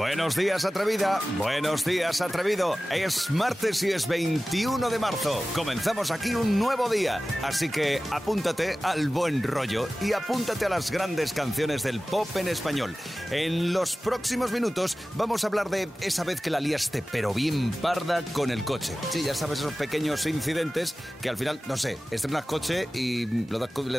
Buenos días, atrevida. Buenos días, atrevido. Es martes y es 21 de marzo. Comenzamos aquí un nuevo día. Así que apúntate al buen rollo y apúntate a las grandes canciones del pop en español. En los próximos minutos vamos a hablar de esa vez que la liaste, pero bien parda con el coche. Sí, ya sabes esos pequeños incidentes que al final, no sé, estrenas coche y lo le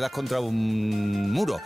das contra un muro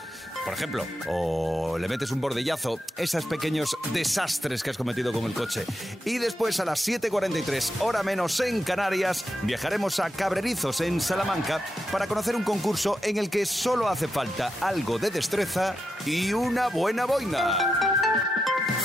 por ejemplo, o le metes un bordillazo, esos pequeños desastres que has cometido con el coche. Y después a las 7.43, hora menos en Canarias, viajaremos a Cabrerizos, en Salamanca, para conocer un concurso en el que solo hace falta algo de destreza y una buena boina.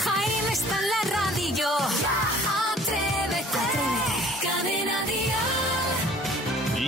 Jaime está en la radio.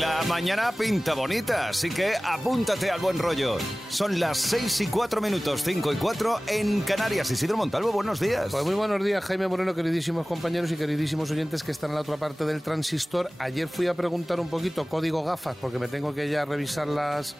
La mañana pinta bonita, así que apúntate al buen rollo. Son las 6 y 4 minutos, 5 y 4 en Canarias. Isidro Montalvo, buenos días. Pues muy buenos días, Jaime Moreno, queridísimos compañeros y queridísimos oyentes que están en la otra parte del transistor. Ayer fui a preguntar un poquito código gafas, porque me tengo que ya revisar las,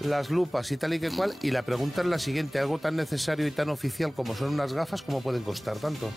las lupas y tal y que cual. Y la pregunta es la siguiente: algo tan necesario y tan oficial como son unas gafas, ¿cómo pueden costar tanto?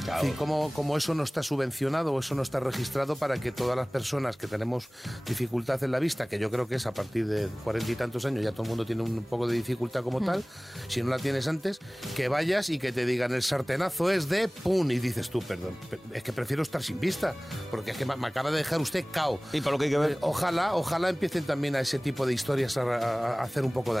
Claro. ¿cómo, cómo eso no está subvencionado o eso no está registrado para que todas las personas que tenemos dificultad en la vista, que yo creo que es a partir de cuarenta y tantos años, ya todo el mundo tiene un poco de dificultad como tal, si no la tienes antes, que vayas y que te digan el sartenazo es de pum y dices tú, perdón, pe- es que prefiero estar sin vista, porque es que me, acaba de dejar usted cao. Y para lo que hay que ver. Eh, Ojalá, ojalá empiecen también a ese tipo de historias a, a- a hacer un poco de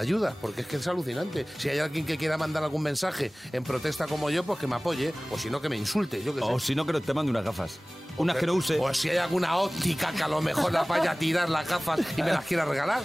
ayuda, porque es que es alucinante. Si hay alguien que quiera mandar algún mensaje en protesta como yo, pues que me apoye, o si no que me insulte, yo que sé. O si no, que te mande unas gafas. Unas que no use. O si hay alguna óptica que a lo mejor la vaya a tirar las gafas y me las quiera regalar.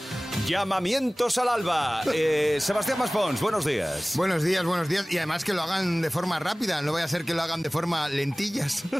Llamamientos al alba. Eh, Sebastián Maspons, buenos días. Buenos días, buenos días. Y además que lo hagan de forma rápida, no vaya a ser que lo hagan de forma lentillas.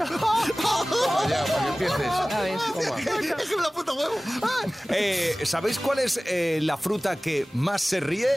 Ya, para que empieces. Es la puta huevo. Ah. Eh, ¿Sabéis cuál es eh, la fruta que más se ríe?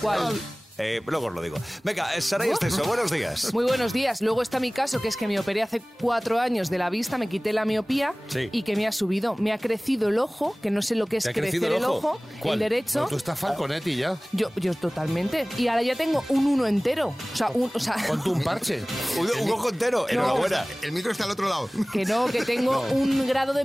¿Cuál? Eh, luego os lo digo. Venga, eh, Saray Esteso, buenos días. Muy buenos días. Luego está mi caso, que es que me operé hace cuatro años de la vista, me quité la miopía Sí. y que me ha subido. Me ha crecido el ojo, que no sé lo que es ¿Te ha crecer crecido el el ojo? ojo, ¿Cuál? el derecho. No, tú estás Falconetti ya. Yo, yo totalmente. Y ahora ya tengo un uno entero. O sea, un, o sea Ponte un parche. Un, un ojo entero, enhorabuena. El micro está al otro lado. que no, que tengo un grado de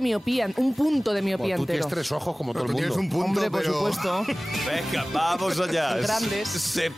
miopía, un punto de miopía Bueno, tú entero. tienes tres ojos como todo Tú el tienes mundo. un punto, Hombre, por pero... supuesto. Venga, vamos allá. Grandes.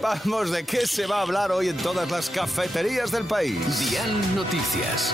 Sepamos de qué se va a hablar hoy en todas las cafeterías del país. Dial Noticias.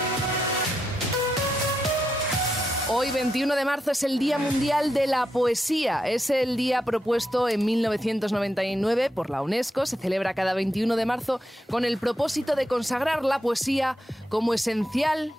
Hoy, 21 de marzo, es el Día Mundial de la Poesía. Es el día propuesto en 1999 por la UNESCO. Se celebra cada 21 de marzo con el propósito de consagrar la poesía como esencial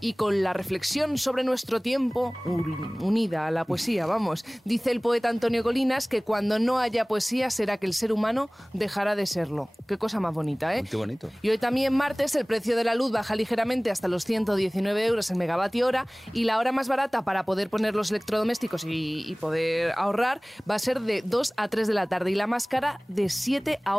y con la reflexión sobre nuestro tiempo un- unida a la poesía, vamos. Dice el poeta Antonio Colinas que cuando no haya poesía será que el ser humano dejará de serlo. Qué cosa más bonita, ¿eh? Qué bonito. Y hoy también martes el precio de la luz baja ligeramente hasta los 119 euros el megavatio hora y la hora más barata para poder poner los electrodomésticos y, y poder ahorrar va a ser de 2 a 3 de la tarde y la más cara de 7 a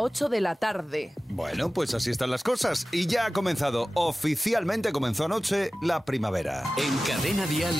8 de la tarde. Bueno, pues así están las cosas. Y ya ha comenzado, oficialmente comenzó anoche, la primavera. En Cadena Dial,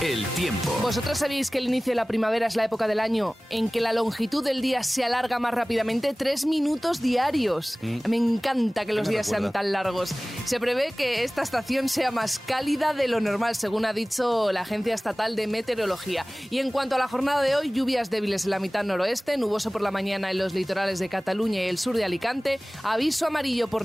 el tiempo. ¿Vosotros sabéis que el inicio de la primavera es la época del año en que la longitud del día se alarga más rápidamente? Tres minutos diarios. Me encanta que los días sean tan largos. Se prevé que esta estación sea más cálida de lo normal, según ha dicho la Agencia Estatal de Meteorología. Y en cuanto a la jornada de hoy, lluvias débiles en la mitad noroeste, nuboso por la mañana en los litorales de Cataluña y el sur de Alicante, aviso amarillo por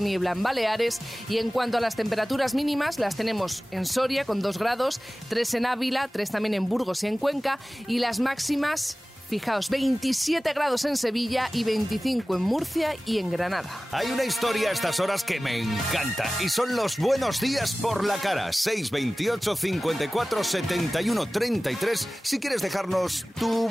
niebla en Baleares. Y en cuanto a las temperaturas mínimas, las tenemos en Soria con 2 grados, 3 en Ávila, 3 también en Burgos y en Cuenca, y las máximas, fijaos, 27 grados en Sevilla y 25 en Murcia y en Granada. Hay una historia a estas horas que me encanta y son los buenos días por la cara. 628 54 71 33. Si quieres dejarnos tu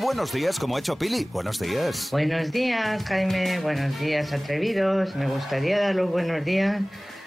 buenos días, como ha hecho Pili. Buenos días. Buenos días, Jaime. Buenos días, atrevidos. Me gustaría dar los buenos días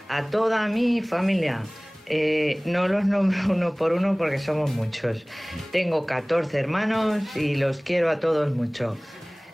a toda mi familia. Eh, no los nombro uno por uno porque somos muchos. Tengo 14 hermanos y los quiero a todos mucho.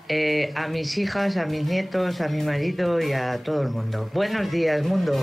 Eh, a mis hijas, a mis nietos, a mi marido y a todo el mundo. Buenos días, mundo.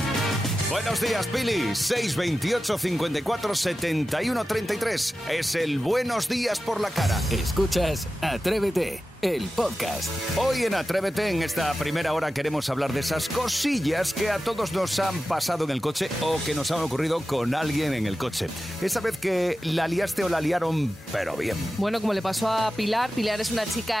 Buenos días, Pili. 628 54 71 33. Es el Buenos Días por la cara. Escuchas Atrévete, el podcast. Hoy en Atrévete, en esta primera hora, queremos hablar de esas cosillas que a todos nos han pasado en el coche o que nos han ocurrido con alguien en el coche. Esa vez que la liaste o la liaron, pero bien. Bueno, como le pasó a Pilar, Pilar es una chica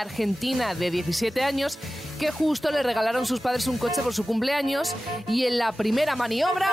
argentina de 17 años que justo le regalaron sus padres un coche por su cumpleaños y en la primera maniobra...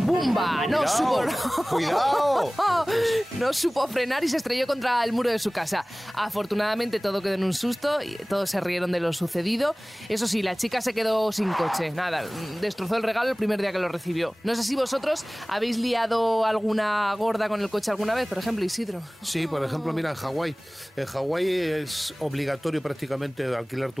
¡Bumba! No Cuidado, supo... cuidado. no supo frenar y se estrelló contra el muro de su casa. Afortunadamente todo quedó en un susto y todos se rieron de lo sucedido. Eso sí, la chica se quedó sin coche. Nada, destrozó el regalo el primer día que lo recibió. No sé si vosotros habéis liado alguna gorda con el coche alguna vez, por ejemplo, Isidro. Sí, por ejemplo, mira, en Hawái. En Hawái es obligatorio prácticamente alquilarte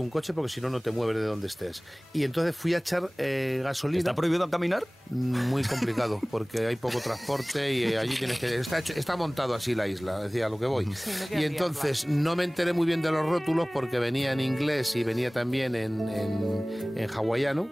un coche porque si no, no te mueves de donde estés. Y entonces fui a echar eh, gasolina. ¿Está prohibido caminar? Muy complicado, porque hay poco transporte y eh, allí tienes que... Está, hecho- está montado así la isla, decía a lo que voy. no y entonces no me enteré muy bien de los rótulos porque venía en inglés y venía también en, en, en hawaiano.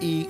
Sí. Y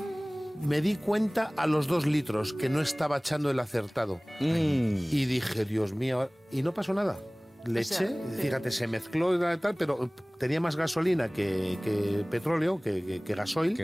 me di cuenta a los dos litros que no estaba echando el acertado. Y dije, Dios mío, y no pasó nada. Le O sea, eché, fíjate, se mezcló y tal, pero tenía más gasolina que, que petróleo, que, que- que gasoil,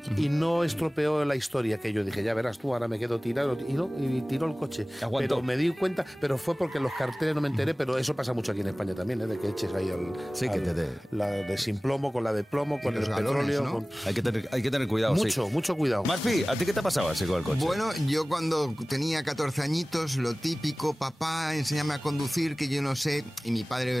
y no estropeó la historia que yo dije, ya verás tú, ahora me quedo tirado, y, no, y tiró el coche. Aguantó. Pero me di cuenta, pero fue porque los carteles no me enteré, pero eso pasa mucho aquí en España también, ¿eh? de que eches ahí al, Sí, que te dé. la de sin plomo, con la de plomo, con el galones, petróleo. ¿no? con- Hay que tener, hay que tener cuidado, sí. Mucho, mucho cuidado. Maspi, ¿a ti qué te ha pasado así con el coche? Bueno, yo cuando tenía 14 añitos, lo típico, papá, enséñame a conducir, que yo no sé. Y mi padre,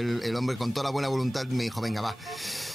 el, hombre con toda la buena voluntad, me dijo, venga, va,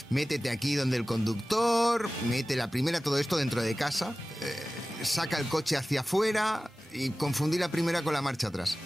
métete aquí donde el conductor, mete la primera, todo esto dentro de casa, eh, saca el coche hacia afuera y confundí la primera con la marcha atrás.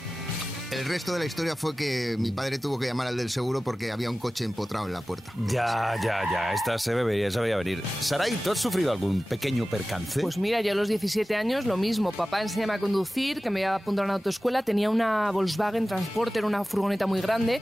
El resto de la historia fue que mi padre tuvo que llamar al del seguro porque había un coche empotrado en la puerta. Ya, ya, ya. Esta se veía, se veía venir. Saray, ¿tú has sufrido algún pequeño percance? Pues mira, yo a los 17 años lo mismo. Papá enséñame a conducir, que me iba a apuntar a una autoescuela. Tenía una Volkswagen Transporter, una furgoneta muy grande.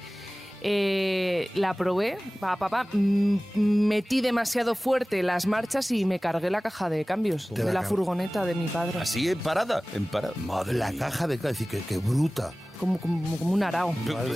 Eh, la probé, pa- papá, mm, metí demasiado fuerte las marchas y me cargué la caja de cambios de, la la furgoneta de mi padre. Así en parada, en parada. Madre La mía. caja de decir que, que bruta. Como, como, como un arao.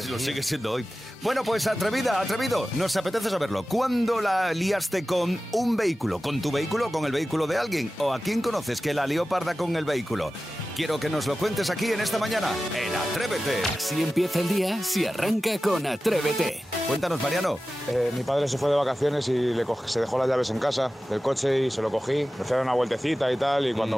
Lo sigue siendo hoy. Bueno, pues atrevida, atrevido, nos apetece saberlo. ¿Cuándo la liaste con un vehículo? ¿Con tu vehículo o con el vehículo de alguien? ¿O a quién conoces que la lió parda con el vehículo? Quiero que nos lo cuentes aquí en esta mañana, en Atrévete. Así empieza el día si arranca con Atrévete. Cuéntanos, Mariano. Eh, mi padre se fue de vacaciones y le se dejó las llaves en casa del coche y se lo cogí. Me fui a dar una vueltecita y tal y cuando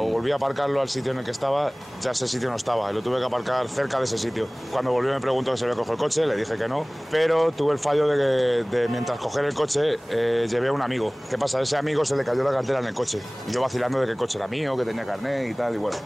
volví a aparcarlo al sitio en el que estaba, ya ese sitio no estaba y lo tuve que aparcar cerca de ese sitio. Cuando volvió me preguntó que se había cogido el coche, le dije que no, pero tuve el fallo de que de mientras coger el coche eh, llevé a un amigo. ¿Qué pasa? A ese amigo se le cayó la cartera en el coche y yo vacilando de que el coche era mío, que tenía carnet y tal y bueno.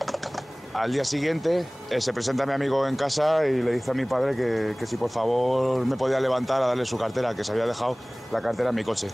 Al día siguiente eh, se presenta mi amigo en casa y le dice a mi padre que, que si por favor me podía levantar a darle su cartera, que se había dejado la cartera en mi coche.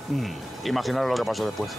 Imaginaros lo que pasó después.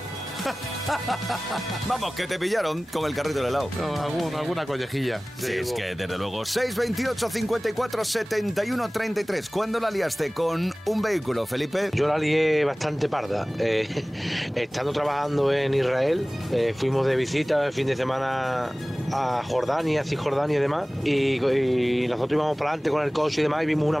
Vamos, que te pillaron con el carrito del helado. No, algún- alguna collejilla. Sí, es que desde luego. 628 54 71 33. ¿Cuándo la liaste con un vehículo, Felipe? Yo la lié bastante parda. Eh, estando trabajando en Israel, eh, fuimos de visita el fin de semana a Jordania, Cisjordania y demás. Y, y nosotros íbamos para adelante con el coche y demás y vimos una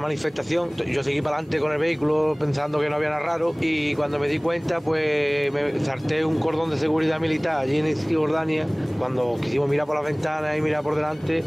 manifestación. Yo seguí para adelante con el vehículo pensando que no había nada raro. Y cuando me di cuenta, pues me salté un cordón de seguridad militar allí en Cisjordania. Cuando quisimos mirar por las ventanas y mirar por delante,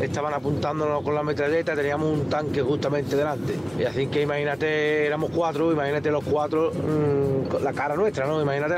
estaban apuntándonos con la metralleta, teníamos un tanque justamente delante. Y así que imagínate, éramos cuatro, imagínate los cuatro, mm, con la cara nuestra, ¿no? Imagínate,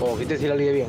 o quítese si la lié bien.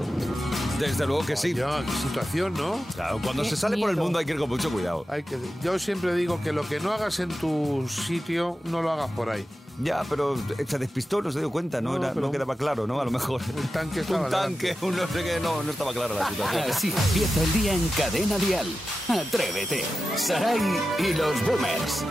Desde luego que sí. Situación, ¿no? Claro, cuando Qué se sale por el mundo hay que ir con mucho cuidado. Hay que, yo siempre digo que lo que no hagas en tu sitio, no lo hagas por ahí. Ya, pero se despistó, no se dio cuenta, no, No, Era- no quedaba claro, ¿no? A lo mejor. Un tanque estaba Un tanque, un no sé qué, no, no estaba clara la situación. Así empieza el día en Cadena Dial. Atrévete. Saray y los boomers.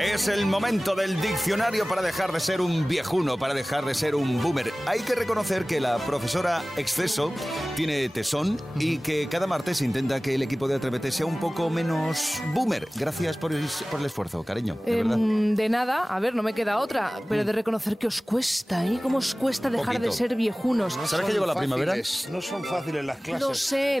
Es el momento del diccionario para dejar de ser un viejuno, para dejar de ser un boomer. Hay que reconocer que la profesora Exceso tiene tesón y que cada martes intenta que el equipo de Atrévete sea un poco menos boomer. Gracias por el, por el esfuerzo, cariño, de verdad. Em, de nada, a ver, no me queda otra. Pero de reconocer que os cuesta, ¿eh? ¿Cómo os cuesta dejar de ser viejunos? No ¿Sabes que llegó la primavera? No son fáciles las clases. Lo sé,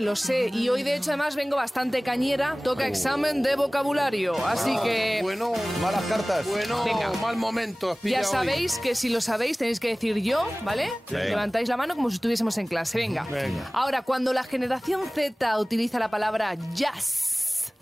lo sé. Y hoy, de hecho, además vengo bastante cañera. Toca examen de vocabulario. Así que Bueno, Malas cartas. bueno, Venga. mal momento. has ya pillado hoy. sabéis que si lo sabéis tenéis que decir yo, ¿vale? Levantáis la mano como si estuviésemos en clase. Venga. Venga. Ahora, cuando la generación Z utiliza la palabra jazz,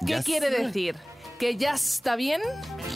¿qué Jazz. quiere decir? ¿Que ya está bien?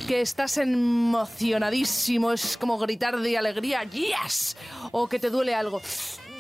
¿Que estás emocionadísimo? Es como gritar de alegría, ¡Yes! ¿O que te duele algo?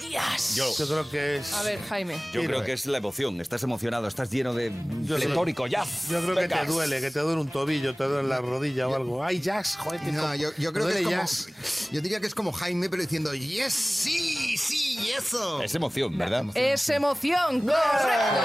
¡Yes! Yo- Yo creo que es. A ver, Jaime. Yo creo que es la emoción. Estás emocionado, estás lleno de Yo pletórico. Ya. Yo creo que Venga. te duele, que te duele un tobillo, te duele la rodilla o algo. ¡Ay, jazz! Joder, que No, yo, yo creo que es como. jazz. Yo diría que es como Jaime, pero diciendo, yes, sí, sí, eso. Es emoción, ¿verdad? Es emoción, correcto.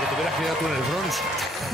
Que te hubieras criado tú en el Bronx.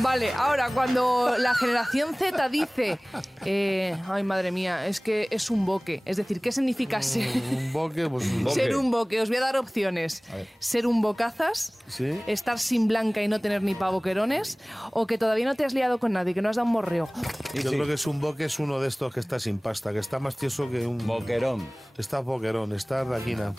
Vale, ahora cuando la generación Z dice, eh, ay madre mía, es que es un boque, es decir, ¿qué significa ser, Un boque, pues. un- Boque. ser un boque? Os voy a dar opciones. Ser un bocazas, Sí. estar sin blanca y no tener ni pavoquerones, o que todavía no te has liado con nadie, que no has dado un morreo. Yo creo que es un boque, es uno de estos que está sin pasta, que está más tieso que un. Boquerón. Está boquerón, está raquina.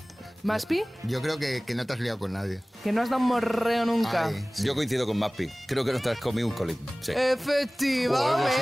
¿Maspi? Yo creo que, que no te has liado con nadie. Que no has dado un morreo nunca. Ay, Yo coincido con Mapi. Creo que no te has comido un colín. Sí. Efectivamente.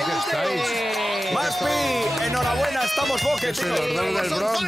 ¡Maspi! ¡Enhorabuena! ¡Estamos boque, tío! los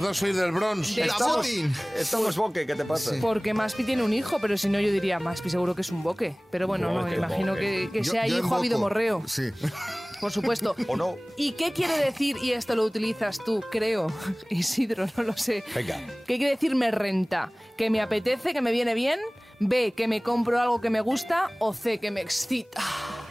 Los dos sois del Bronx. De la hecho, Putin. Estamos boque, ¿qué te pasa? Porque Maspi tiene un hijo, pero si no yo diría, Maspi seguro que es un boque. Pero bueno, no, Boque, imagino boque. que, que Yo- sea yo hijo ha habido morreo. Sí. Por supuesto. ¿O no? ¿Y qué quiere decir, y esto lo utilizas tú, creo, Isidro, no lo sé? Venga. ¿Qué quiere decir me renta? ¿Que me apetece, que me viene bien? B, que me compro algo que me gusta? ¿O C, que me excita?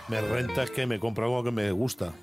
Me renta es que me compro algo que me gusta.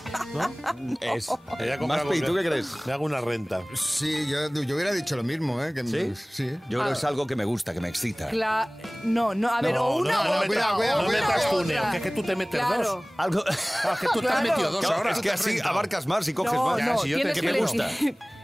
Es. Compra algo Maspi, que- ¿tú qué crees? Me hago una renta. Sí, yo, yo hubiera dicho lo mismo, ¿eh? Que, ¿Sí? sí. Yo creo que es algo que me gusta, que me excita. Cla- no, no, a ver, No, o una no, no otra. cuidado, No cuidado. metas túnel, que es que tú te metes Claro. dos. Algo. Ah, que tú te has Claro. metido dos Claro, ahora. es que así renta. abarcas más y coges No, más. Ya, no, si yo te- que me gusta.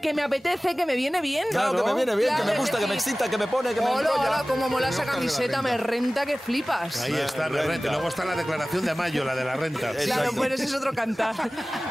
Que me apetece, que me viene bien. Claro, que me viene bien, que me gusta, que me sí. excita, que me pone, que me enrolla. hola, como mola esa camiseta, me renta que flipas. Ahí está, la renta. Y luego está la declaración de mayo, la de la renta. Claro, pues ese es otro cantar.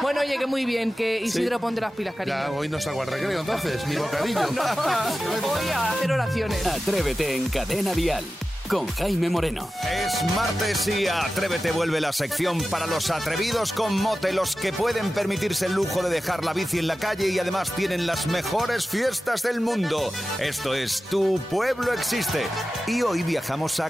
Bueno, oye, que muy bien, que Isidro ponte las pilas, cariño. Ya, hoy no salgo al recreo, entonces, ni bocadillo. Voy a hacer oraciones. Atrévete en Cadena Dial con Jaime Moreno. Es martes y Atrévete vuelve la sección para los atrevidos con mote, los que pueden permitirse el lujo de dejar la bici en la calle y además tienen las mejores fiestas del mundo. Esto es Tu Pueblo Existe. Y hoy viajamos a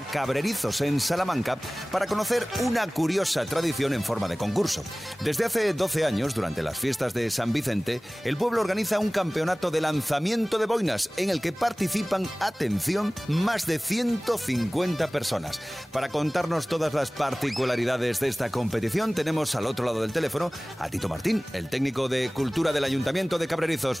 Cabrerizos, en Salamanca, para conocer una curiosa tradición en forma de concurso. Desde hace 12 años, durante las fiestas de San Vicente, el pueblo organiza un campeonato de lanzamiento de boinas en el que participan, atención, más de 150 personas. Para contarnos todas las particularidades de esta competición, tenemos al otro lado del teléfono a Tito Martín, el técnico de Cultura del Ayuntamiento de Cabrerizos.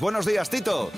Buenos días, Tito.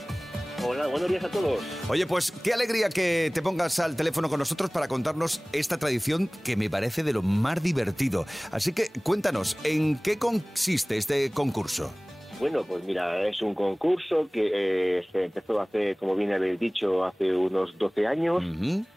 Hola, buenos días a todos. Oye, pues qué alegría que te pongas al teléfono con nosotros para contarnos esta tradición que me parece de lo más divertido. Así que cuéntanos, ¿en qué consiste este concurso? Bueno, pues mira, es un concurso que eh, se empezó hace, como bien habéis dicho, hace unos 12 años.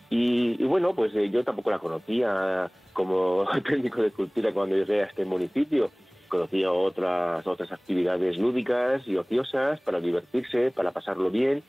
Y, y bueno, pues eh, yo tampoco la conocía como técnico de cultura cuando llegué a este municipio. Conocía otras, otras actividades lúdicas y ociosas para divertirse, para pasarlo bien.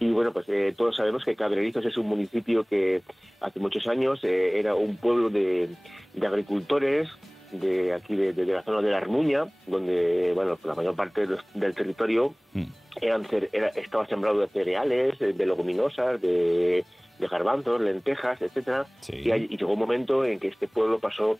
Y bueno, pues eh, todos sabemos que Cabrerizos es un municipio que hace muchos años eh, era un pueblo de, de agricultores de aquí de, de la zona de la Armuña, donde bueno la mayor parte de del territorio Mm. eran era- estaba sembrado de cereales, de leguminosas, de, de garbanzos, lentejas, etcétera. Sí. Y, hay- y llegó un momento en que este pueblo pasó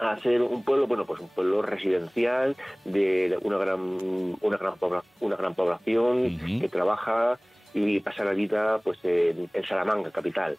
a ser un pueblo, bueno, pues un pueblo residencial de una gran una gran una gran población Ujú. que trabaja y pasa la vida pues en, en Salamanca capital.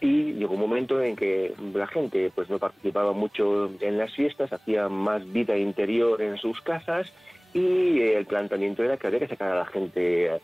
Y llegó un momento en que la gente pues no participaba mucho en las fiestas, hacía más vida interior en sus casas y el planteamiento era que había que sacar a la gente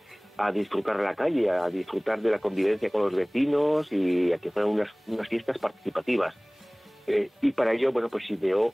a, disfrutar la calle, a disfrutar de la convivencia con los vecinos y a que fueran unas, unas fiestas participativas. Eh, y para ello, bueno, pues ideó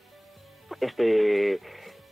este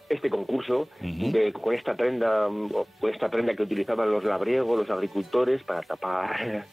este concurso Ujú. de- con esta prenda con esta prenda que utilizaban los labriegos, los agricultores para tapar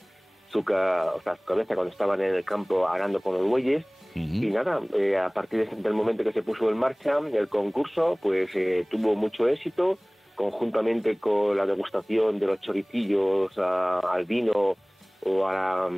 su, ca- o sea, su cabeza cuando estaban en el campo arando con los bueyes Y nada, eh, a partir de- del momento que se puso en marcha el concurso, pues eh, tuvo mucho éxito, conjuntamente con la degustación de los choricillos a- al vino o a la,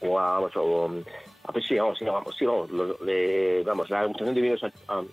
o a, vamos, o, a- pues sí, vamos, sí, vamos, sí, vamos, los- vamos, la degustación de vinos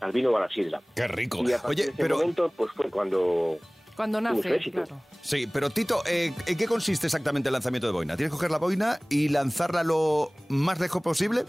al vino o a la sidra. Qué rico. Y a partir Oye, de ese pero... momento, pues fue cuando Cuando nace, claro. Sí, pero Tito, eh, ¿en qué consiste exactamente el lanzamiento de boina? ¿Tienes que coger la boina y lanzarla lo más lejos posible?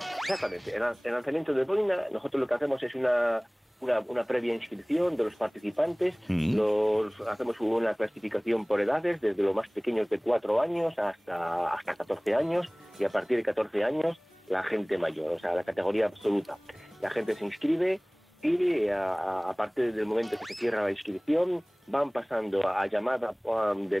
Exactamente. El, el lanzamiento de boina, nosotros lo que hacemos es una, una, una previa inscripción de los participantes. Mm. Los, hacemos una clasificación por edades, desde los más pequeños de 4 años hasta, hasta 14 años, y a partir de 14 años la gente mayor, o sea, la categoría absoluta. La gente se inscribe y a, a- a partir del momento que se cierra la inscripción van pasando a llamada um, de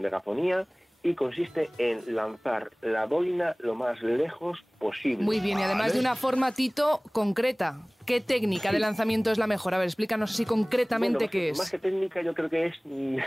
megafonía y consiste en lanzar la boina lo más lejos posible. Muy bien, y además de una forma, Tito, concreta. ¿Qué técnica de lanzamiento es la mejor? A ver, explícanos así concretamente Bueno, qué más, Más es. que técnica, yo creo que es en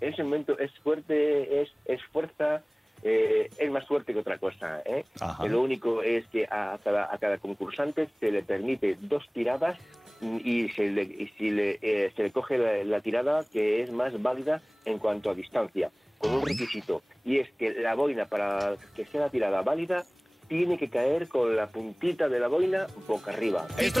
ese momento es fuerte, es, es fuerza, eh, es más fuerte que otra cosa. ¿eh? Lo único es que a cada, a cada concursante se le permite dos tiradas y se le, y si le, eh, se le coge la, la tirada que es más válida en cuanto a distancia, con un requisito, y es que la boina, para que sea la tirada válida, tiene que caer con la puntita de la boina boca arriba. Esto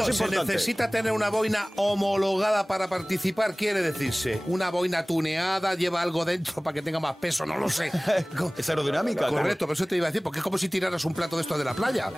Tito, es se necesita tener una boina homologada para participar, quiere decirse. Una boina tuneada, lleva algo dentro para que tenga más peso, no lo sé. Es aerodinámica. Correcto, pero eso te iba a decir, porque es como si tiraras un plato de esto de la playa.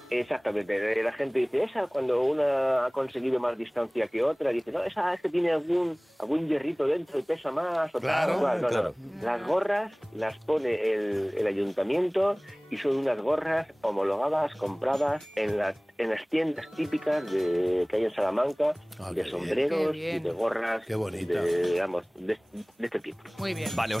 Exactamente, la gente dice, esa cuando una ha conseguido más distancia que otra, dice, no, esa es que tiene algún, algún hierrito dentro y pesa más. O tal, Claro, o cual". No, no. claro. Las gorras las pone el, el ayuntamiento y son unas gorras homologadas, compradas en las, en las tiendas típicas de, que hay en Salamanca, Ah, de sombreros y de gorras Qué bonita. de, digamos, de, de este tipo. Muy bien. Vale, o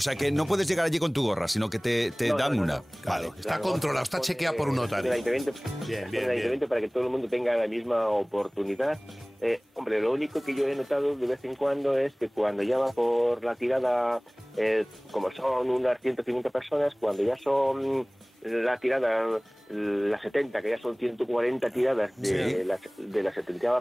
sea que no puedes llegar allí con tu gorra, sino que te, te No, dan no, no, una. no. Vale. Está controlado, está chequeado por un notario. Bien, bien, bien. para que todo el mundo tenga la misma oportunidad. Eh, hombre, lo único que yo he notado de vez en cuando es que cuando ya va por la tirada, eh, como son unas 150 personas, cuando ya son la tirada, las 70, que ya son 140 tiradas de, la, de la 70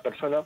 persona,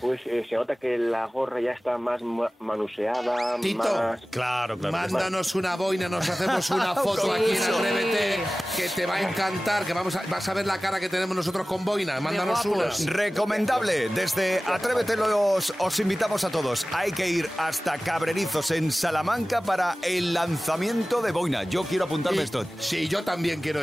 pues eh, se nota que la gorra ya está más ma- manuseada, Tito. más... Claro, claro. Mándanos una boina, nos hacemos una foto aquí en Sí. Atrévete, que te va a encantar, que vamos a, vas a ver la cara que tenemos nosotros con boina. Mándanos una. Recomendable, desde Atrévete los, os invitamos a todos. Hay que ir hasta Cabrerizos en Salamanca para el lanzamiento de Boina. Yo quiero apuntarme esto. Sí, yo también quiero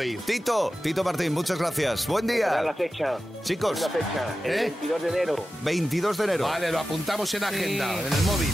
ir. Tito, Tito Martín, muchas gracias. Buen Será la día. fecha. Chicos. La fecha, el ¿Eh? 22 de enero. 22 de enero. Vale, lo apuntamos en agenda, en el móvil.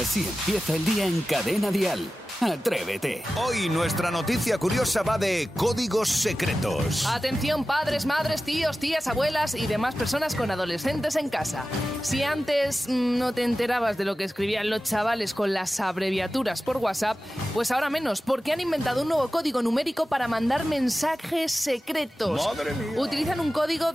Así empieza el día en Cadena Dial. Atrévete. Hoy nuestra noticia curiosa va de códigos secretos. Atención padres, madres, tíos, tías, abuelas y demás personas con adolescentes en casa. Si antes mm, no te enterabas de lo que escribían los chavales con las abreviaturas por WhatsApp, pues ahora menos, porque han inventado un nuevo código numérico para mandar mensajes secretos. ¡Madre mía! Utilizan un código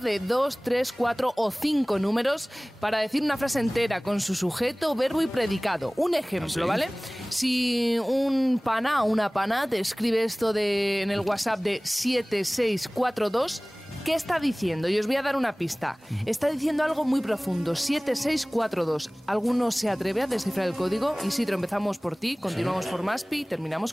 de 2, 3, 4 o 5 números para decir una frase entera con su sujeto, verbo y predicado. Un ejemplo, ¿vale? Si un pana o una pana te escribe esto de, en el WhatsApp de 7642, ¿qué está diciendo? Y os voy a dar una pista. Está diciendo algo muy profundo, 7642. ¿Alguno se atreve a descifrar el código? Isidro, empezamos por ti, continuamos por Maspi y terminamos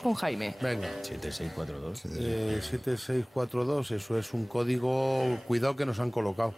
con Jaime. Venga. 7642. Eh, 7642, eso es un código, cuidado que nos han colocado.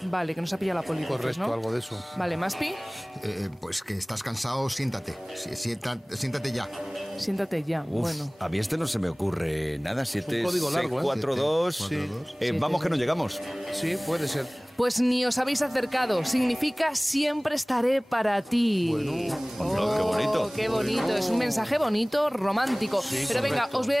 Vale, que nos ha pillado la policía, Correcto, ¿no? algo de eso. Vale, Maspi, Eh, pues que estás cansado, siéntate. Sienta- siéntate ya. siéntate ya. Uf, bueno. a mí este no se me ocurre nada. 7, código largo, ¿eh? 4, 2. Sí. vamos que no llegamos. Sí, puede ser. Pues ni os habéis acercado. Significa siempre estaré para ti. Qué bonito. Qué bonito. Es un mensaje bonito, romántico. Pero venga, os voy a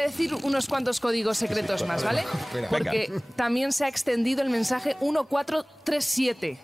decir unos cuantos códigos secretos más, ¿vale? Porque también se ha extendido el mensaje 1437.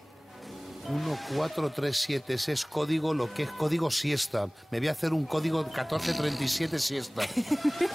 1437, ese es código, lo que es código siesta. Me voy a hacer un código 1437 siesta.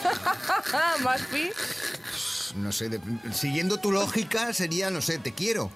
Maspi. No sé, de- siguiendo tu lógica sería, no sé, te quiero.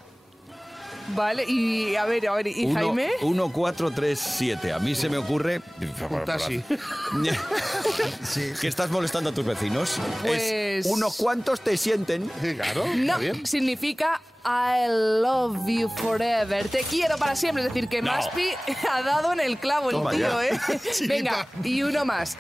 Vale, y a ver, a ver, ¿y Uno- Jaime? 1, 4, 3, 7. A mí se me ocurre. Un taxi. que estás molestando a tus vecinos. Pues- Es unos cuantos te sienten. Claro, No, bien. significa I love you forever. Te quiero para siempre. Es decir, que No. Maspi ha dado en el clavo Toma el tío, ya. ¿eh? Venga, y uno más.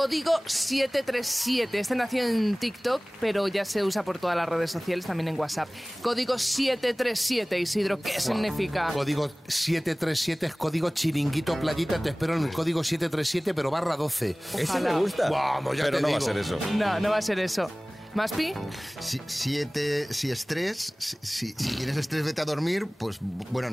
Código 737. Este nació en TikTok, pero ya se usa por todas las redes sociales, también en WhatsApp. Código 737, Isidro, ¿qué significa? Código 737 es código chiringuito playita. Te espero en el código 737, pero barra 12. Ese me gusta. Vamos, ya Pero te no va a ser eso. No, no va a ser eso. ¿Maspi? Si, siete, si estrés, si, si, si tienes estrés, vete a dormir, pues bu- buenas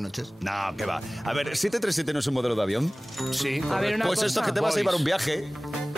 noches. No, que va. A ver, 737 no es un modelo de avión. Sí. A ver, una Pues cosa. esto que te vas a llevar un viaje.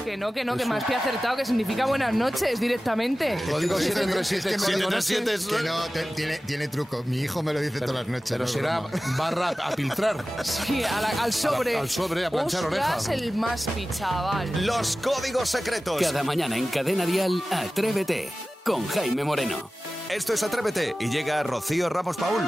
Que no, que no, que Maspi ha acertado, que significa buenas noches directamente. Código Es que 737 me- código noche. 737 es- Que no, te- tiene, tiene truco. Mi hijo me lo dice todas las noches. Pero no es será broma. barra a filtrar. Sí, a la- al sobre. al sobre, a planchar Ostras, oreja. el Maspi, chaval. Los códigos secretos. Cada mañana en Cadena Dial, Atrévete con Jaime Moreno. Esto es Atrévete y llega Rocío Ramos Paul.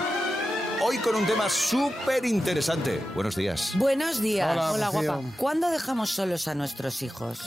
Hoy con un tema súper interesante. Buenos días. Buenos días. Hola, guapa. ¿Cuándo dejamos solos a nuestros hijos?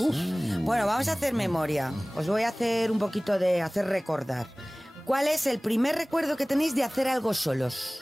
Bueno, vamos a hacer memoria. Os voy a hacer un poquito de hacer recordar. ¿Cuál es el primer recuerdo que tenéis de hacer algo solos?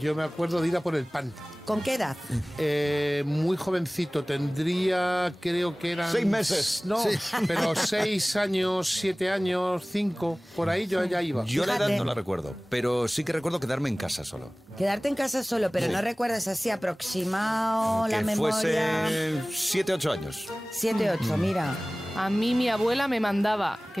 Yo me acuerdo de ir a por el pan. ¿Con qué edad? Eh, muy jovencito, tendría, creo que eran... Seis meses. No, pero seis años, siete años, cinco, por ahí yo ya iba. Yo la edad Fíjate. no la recuerdo, pero sí que recuerdo quedarme en casa solo. Quedarte en casa solo, pero Sí. no recuerdas así aproximado la memoria. fuese 7, 8 años. Siete, ocho, mira. A mí mi abuela me mandaba, que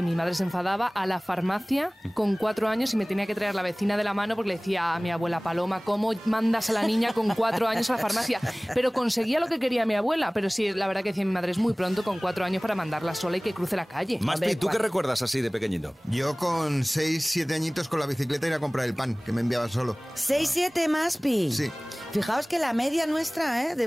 mi madre se enfadaba, a la farmacia con cuatro años y me tenía que traer la vecina de la mano porque le decía a mi abuela Paloma, ¿cómo mandas a la niña con cuatro años a la farmacia? Pero conseguía lo que quería mi abuela, pero sí, la verdad que decía mi madre es muy pronto con cuatro años para mandarla sola y que cruce la calle. Maspi, ¿tú qué recuerdas así de pequeñito? Yo con 6, 7 añitos con la bicicleta ir a comprar el pan, que me enviaba solo. Seis, siete más, Pi. Sí. Fijaos que la media nuestra, ¿eh? de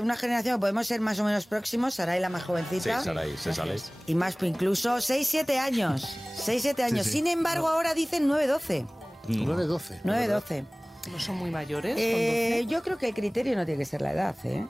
una generación, podemos ser más o menos próximos, Saray la más jovencita. Saray, se sale. Y más, incluso 6-7 años. 6-7 años. sí. Sin embargo, ahora dicen 9-12. 9-12. 9-12. ¿No son muy mayores? Eh, 12? yo creo que el criterio no tiene que ser la edad, ¿eh?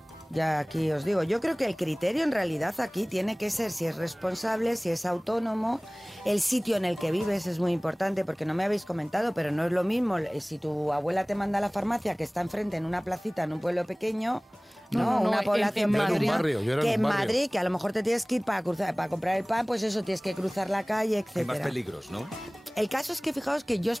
Ya aquí os digo, yo creo que el criterio en realidad aquí tiene que ser si es responsable, si es autónomo, el sitio en el que vives es muy importante porque no me habéis comentado, pero no es lo mismo eh, si tu abuela te manda a la farmacia que está enfrente en una placita en un pueblo pequeño, no, No, no, una población en Madrid. Barrio, que en un barrio. Madrid, que a lo mejor te tienes que ir para cruzar, para comprar el pan, pues eso tienes que cruzar la calle, Hay más peligros, ¿no? El caso es que fijaos que yo os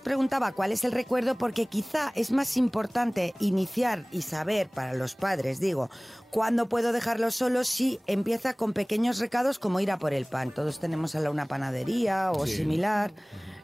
preguntaba cuál es el recuerdo porque quizá es más importante iniciar y saber para los padres, digo, cuándo puedo dejarlos solos si empieza con pequeños recados como ir a por el pan. Todos tenemos a la una panadería o Sí. similar.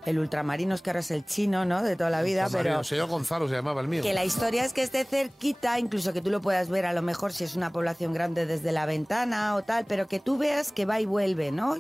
El ultramarinos que ahora es el chino, ¿no? De toda la vida, pero señor Gonzalo se llamaba el mío. que la historia es que esté cerquita, incluso que tú lo puedas ver a lo mejor si es una población grande desde la ventana o tal, pero que tú veas que va y vuelve, ¿no?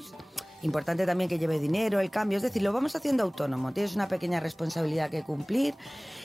Importante también que lleve dinero, el cambio, es decir, lo vamos haciendo autónomo, tienes una pequeña responsabilidad que cumplir.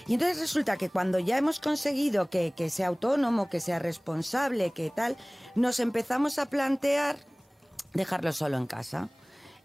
Y entonces resulta que cuando ya hemos conseguido que, que sea autónomo, que sea responsable, que tal, nos empezamos a plantear dejarlo solo en casa.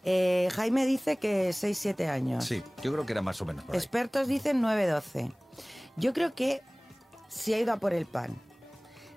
Eh, Jaime dice que 6-7 años. Sí, yo creo que era más o menos por ahí. Expertos dicen 9-12. Yo creo que si ha ido a por el pan,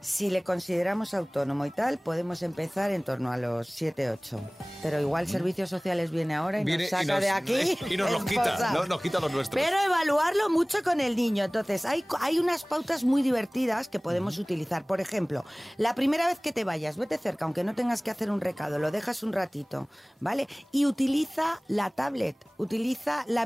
si le consideramos autónomo y tal, podemos empezar en torno a los 7-8. Pero igual Servicios Sociales viene ahora y Mm. Viene nos saca y nos, de aquí. Y nos los quita, no, nos quita los nuestros. Pero evaluarlo mucho con el niño. Entonces, hay, hay unas pautas muy divertidas que podemos utilizar. Por ejemplo, la primera vez que te vayas, vete cerca, aunque no tengas que hacer un recado, lo dejas un ratito, ¿vale? Y utiliza la tablet, utiliza la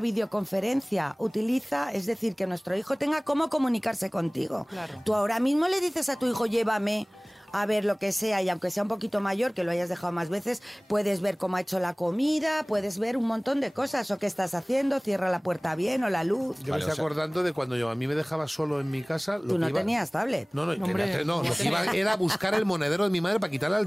videoconferencia, utiliza, es decir, que nuestro hijo tenga cómo comunicarse contigo. Claro. Tú ahora mismo le dices a tu hijo, llévame a ver lo que sea y aunque sea un poquito mayor, que lo hayas dejado más veces, puedes ver cómo ha hecho la comida, puedes ver un montón de cosas o qué estás haciendo, cierra la puerta bien o la luz. Yo Vale, me o estoy sea- acordando de cuando yo a mí me dejaba solo en mi casa. Lo Tú que no iba- tenías tablet. No, no, No, hombre, tenía- no, no lo que iba era buscar el monedero de mi madre para quitarle el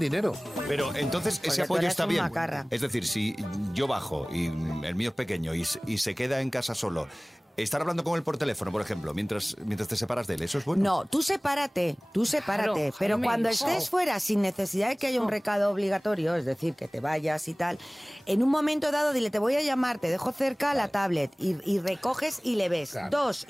dinero. Pero entonces Porque ese apoyo está bien. macarra. Es decir, si yo bajo y el mío es pequeño y se queda en casa solo, estar hablando con él por teléfono, por ejemplo, mientras, mientras te separas de él, ¿eso es bueno? No, tú sepárate, tú sepárate. Claro, pero Jaime. cuando Oh. estés fuera sin necesidad de que haya un recado obligatorio, es decir, que te vayas y tal, en un momento dado dile, te voy a llamar, te dejo cerca la tablet y, y recoges y le ves. Claro. Dos,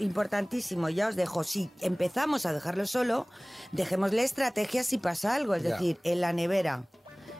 importantísimo, ya os dejo, si empezamos a dejarlo solo, dejémosle estrategias si pasa algo, es Ya. decir, en la nevera.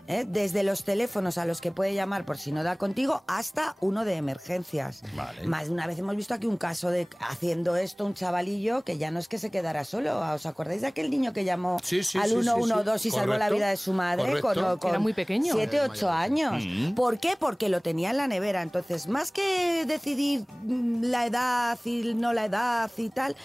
¿Eh? Desde los teléfonos a los que puede llamar por si no da contigo hasta uno de emergencias. Vale. Más de una vez hemos visto aquí un caso de haciendo esto un chavalillo que ya no es que se quedara solo. ¿Os acordáis de aquel niño que llamó Sí, sí, al sí, sí, 112 sí. y salvó la vida de su madre Correcto. con, con Era muy pequeño. 7, 8 años? Mm. ¿Por qué? Porque lo tenía en la nevera. Entonces, más que decidir mm, la edad y no la edad y tal,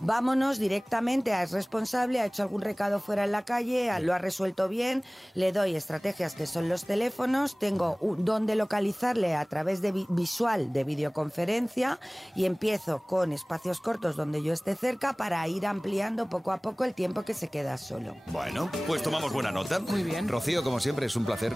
vámonos directamente a es responsable, ha hecho algún recado fuera en la calle, lo ha resuelto bien, le doy estrategias que son los teléfonos, tengo un- donde localizarle a través de vi- visual de videoconferencia y empiezo con espacios cortos donde yo esté cerca para ir ampliando poco a poco el tiempo que se queda solo. Bueno, pues tomamos buena nota. Muy bien. Rocío, como siempre, es un placer.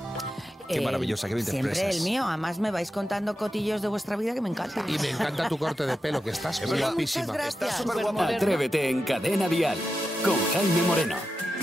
Qué Eh, maravillosa, qué bien te Siempre expresas. el mío, además me vais contando cotillos de vuestra vida que me encanta. Y me encanta tu corte de pelo, que estás guapísima. Muchas gracias. Estás súper guapa. Atrévete en Cadena Dial con Jaime Moreno.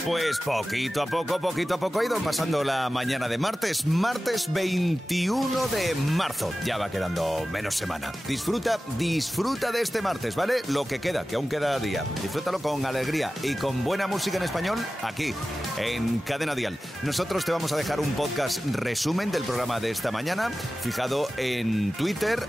Pues poquito a poco, poquito a poco ha ido pasando la mañana de martes, martes 21 de marzo. Ya va quedando menos semana. Disfruta, disfruta de este martes, ¿vale? Lo que queda, que aún queda día. Disfrútalo con alegría y con buena música en español aquí, en Cadena Dial. Nosotros te vamos a dejar un podcast resumen del programa de esta mañana, fijado en Twitter,